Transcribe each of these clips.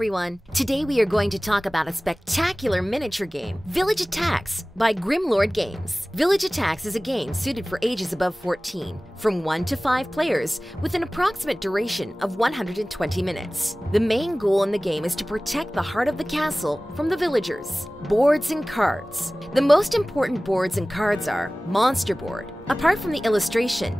everyone! Today we are going to talk about a spectacular miniature game, Village Attacks by Grimlord Games. Village Attacks is a game suited for ages above 14, from 1 to 5 players, with an approximate duration of 120 minutes. The main goal in the game is to protect the heart of the castle from the villagers. Boards and cards. The most important boards and cards are Monster Board, Apart from the illustration,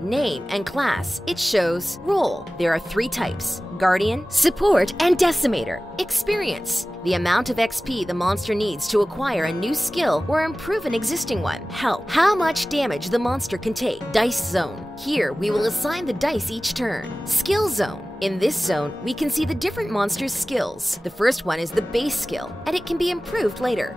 name, and class, it shows role. There are three types Guardian, Support, and Decimator. Experience. The amount of XP the monster needs to acquire a new skill or improve an existing one. Health. How much damage the monster can take. Dice Zone. Here, we will assign the dice each turn. Skill Zone. In this zone, we can see the different monsters' skills. The first one is the base skill, and it can be improved later.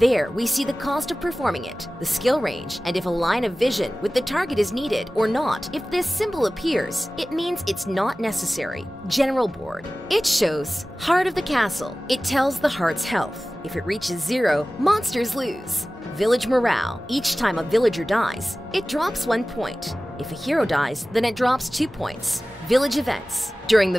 There, we see the cost of performing it, the skill range, and if a line of vision with the target is needed or not. If this symbol appears, it means it's not necessary. General board. It shows Heart of the Castle. It tells the heart's health. If it reaches zero, monsters lose. Village morale. Each time a villager dies, it drops one point. If a hero dies, then it drops two points. Village events. During the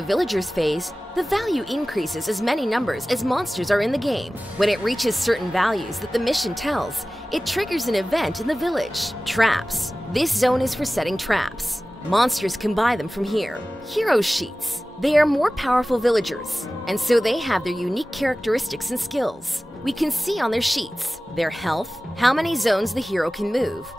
villagers phase, the value increases as many numbers as monsters are in the game. When it reaches certain values that the mission tells, it triggers an event in the village. Traps. This zone is for setting traps. Monsters can buy them from here. Hero sheets. They are more powerful villagers, and so they have their unique characteristics and skills. We can see on their sheets their health, how many zones the hero can move,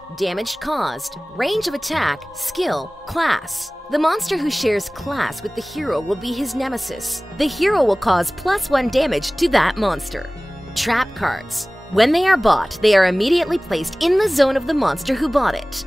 damage caused, range of attack, skill, class. The monster who shares class with the hero will be his nemesis. The hero will cause plus one damage to that monster. Trap cards. When they are bought, they are immediately placed in the zone of the monster who bought it.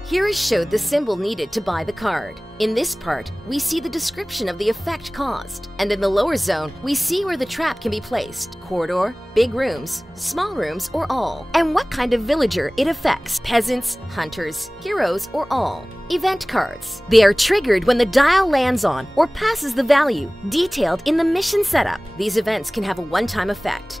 Here is showed the symbol needed to buy the card. In this part, we see the description of the effect caused, and in the lower zone, we see where the trap can be placed, corridor, big rooms, small rooms, or all, and what kind of villager it affects, peasants, hunters, heroes, or all. Event cards. They are triggered when the dial lands on or passes the value detailed in the mission setup. These events can have a one-time effect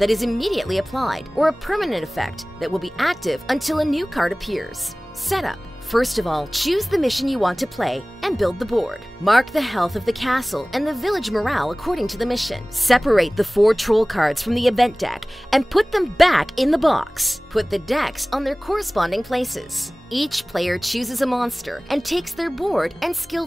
that is immediately applied or a permanent effect that will be active until a new card appears. Setup. First of all, choose the mission you want to play and build the board. Mark the health of the castle and the village morale according to the mission. Separate the four troll cards from the event deck and put them back in the box. Put the decks on their corresponding places. Each player chooses a monster and takes their board and skill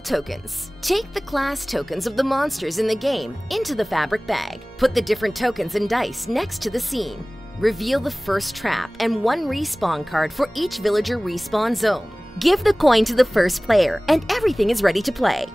tokens. Take the class tokens of the monsters in the game into the fabric bag. Put the different tokens and dice next to the scene. Reveal the first trap and one respawn card for each villager respawn zone. Give the coin to the first player, and everything is ready to play.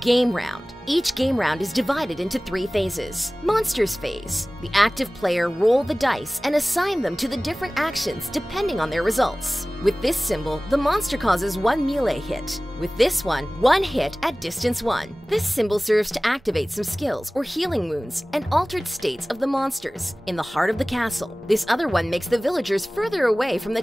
Game Round. Each game round is divided into three phases. Monsters phase. The active player roll the dice and assign them to the different actions depending on their results. With this symbol, the monster causes one melee hit. With this one, one hit at distance 1. This symbol serves to activate some skills or healing wounds and altered states of the monsters in the heart of the castle. This other one makes the villagers further away from the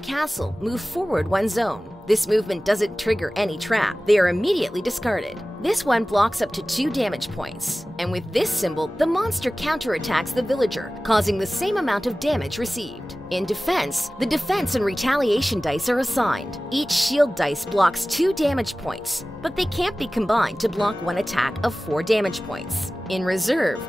castle move forward one zone. This movement doesn't trigger any trap. They are immediately discarded. This one blocks up to 2 damage points. And with this symbol, the monster counterattacks the villager, causing the same amount of damage received. In defense, the defense and retaliation dice are assigned. Each shield dice blocks 2 damage points, but they can't be combined to block one attack of 4 damage points. In reserve,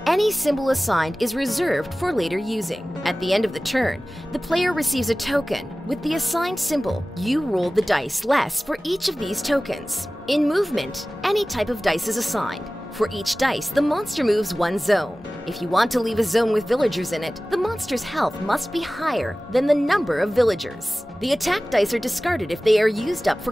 any symbol assigned is reserved for later using. At the end of the turn, the player receives a token. With the assigned symbol, you roll the dice less for each of these tokens. In movement, any type of dice is assigned. For each dice, the monster moves one zone. If you want to leave a zone with villagers in it, the monster's health must be higher than the number of villagers. The attack dice are discarded if they are used up for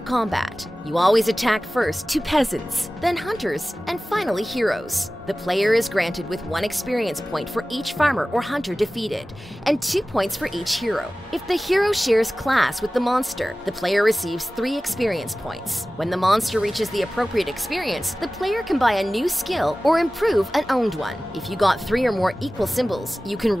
combat. You always attack first to peasants, then hunters, and finally heroes. The player is granted with one experience point for each farmer or hunter defeated, and two points for each hero. If the hero shares class with the monster, the player receives three experience points. When the monster reaches the appropriate experience, the player can buy a new skill or improve an owned one. If you got three or more equal symbols, you can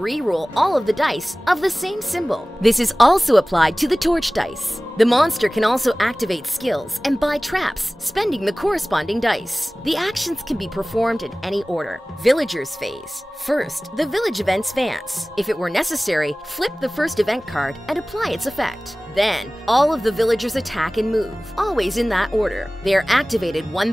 re-roll all of the dice of the same symbol. This is also applied to the torch dice. The monster can also activate skills and buy traps, spending the corresponding dice. The actions can be performed in any order. Villagers phase. First, the village events advance. If it were necessary, flip the first event card and apply its effect. Then, all of the villagers attack and move, always in that order. They are activated one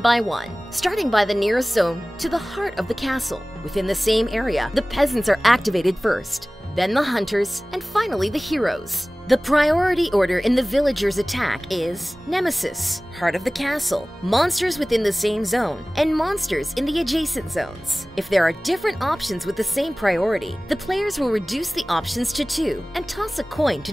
by one, starting by the nearest zone to the heart of the castle. Within the same area, the peasants are activated first, then the hunters, and finally the heroes. The priority order in the villagers' attack is Nemesis, Heart of the Castle, monsters within the same zone, and monsters in the adjacent zones. If there are different options with the same priority, the players will reduce the options to two and toss a coin to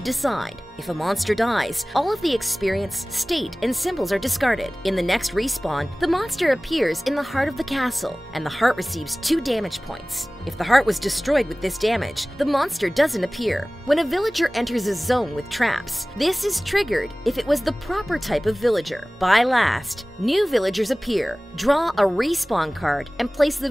decide. If a monster dies, all of the experience, state, and symbols are discarded. In the next respawn, the monster appears in the heart of the castle, and the heart receives two damage points. If the heart was destroyed with this damage, the monster doesn't appear. When a villager enters a zone with traps, this is triggered if it was the proper type of villager. By last, new villagers appear. Draw a respawn card and place the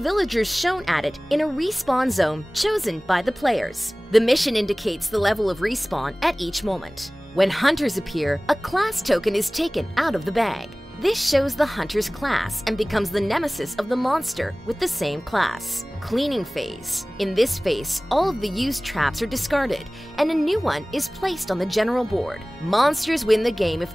villagers shown at it in a respawn zone chosen by the players. The mission indicates the level of respawn at each moment. When hunters appear, a class token is taken out of the bag. This shows the hunter's class and becomes the nemesis of the monster with the same class. Cleaning phase. In this phase, all of the used traps are discarded and a new one is placed on the general board. Monsters win the game if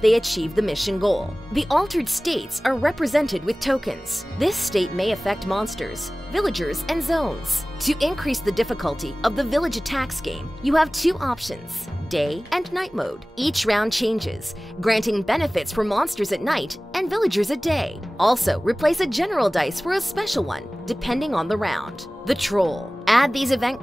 they achieve the mission goal. The altered states are represented with tokens. This state may affect monsters, villagers, and zones. To increase the difficulty of the village attacks game, you have two options day and night mode. Each round changes, granting benefits for monsters at night and villagers at day. Also, replace a general dice for a special one, depending on the round. The Troll. Add these event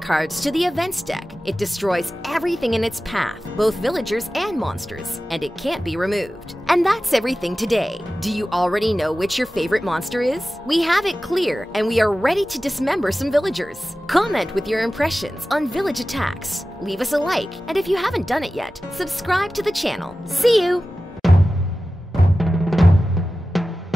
cards to the events deck. It destroys everything in its path, both villagers and monsters, and it can't be removed. And that's everything today. Do you already know which your favorite monster is? We have it clear, and we are ready to dismember some villagers. Comment with your impressions on village attacks. Leave us a like, and if you haven't done it yet, subscribe to the channel. See you!